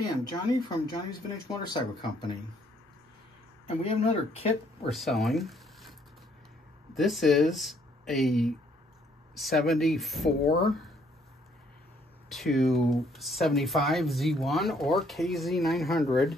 Hey, I'm Johnny from Johnny's Vintage Motorcycle Company. And we have another kit we're selling. This is a 74 to 75 Z1 or KZ900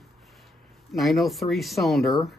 903 cylinder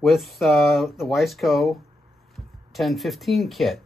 with uh, the Wiseco 1015 kit.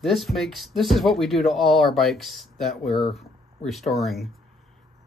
This makes this is what we do to all our bikes that we're restoring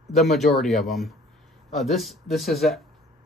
the majority of them. Uh, this this is an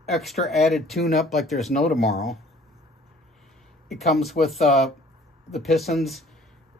extra added tune-up like there's no tomorrow. It comes with uh, the pistons.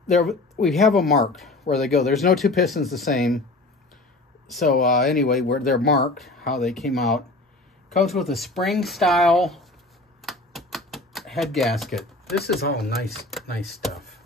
There we have them marked where they go. There's no two pistons the same. So uh, anyway, where they're marked, how they came out. Comes with a spring style head gasket. This is all nice, nice stuff.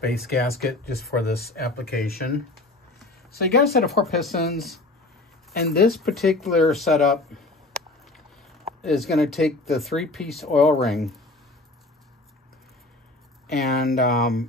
Base gasket just for this application. So you got a set of four pistons, and this particular setup is going to take the three-piece oil ring and um,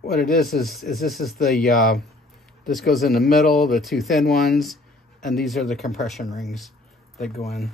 what it is is is this is the uh, this goes in the middle, the two thin ones, and these are the compression rings that go in.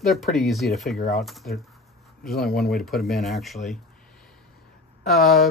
They're pretty easy to figure out. They're, there's only one way to put them in, actually. Uh,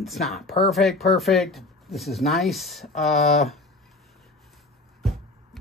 it's not perfect, perfect. This is nice. Uh,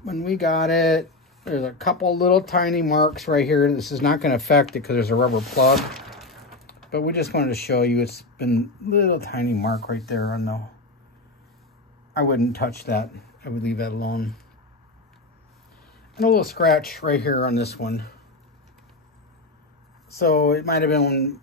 when we got it, there's a couple little tiny marks right here. This is not going to affect it because there's a rubber plug. But we just wanted to show you it's been little tiny mark right there on the... I wouldn't touch that. I would leave that alone. And a little scratch right here on this one. So it might have been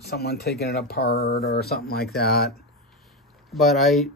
someone taking it apart or something like that. But I,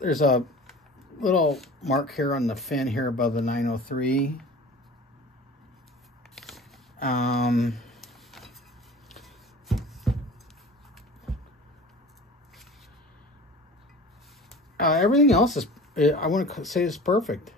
there's a little mark here on the fin here above the 903. Um, uh, everything else is, I want to say is perfect.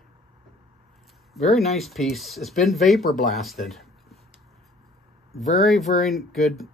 Very nice piece. It's been vapor blasted. Very, very good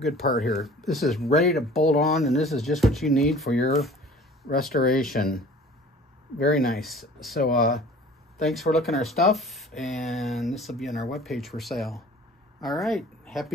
good part here. This is ready to bolt on, and this is just what you need for your restoration. Very nice. So, uh, thanks for looking our stuff, and this will be on our webpage for sale. All right. Happy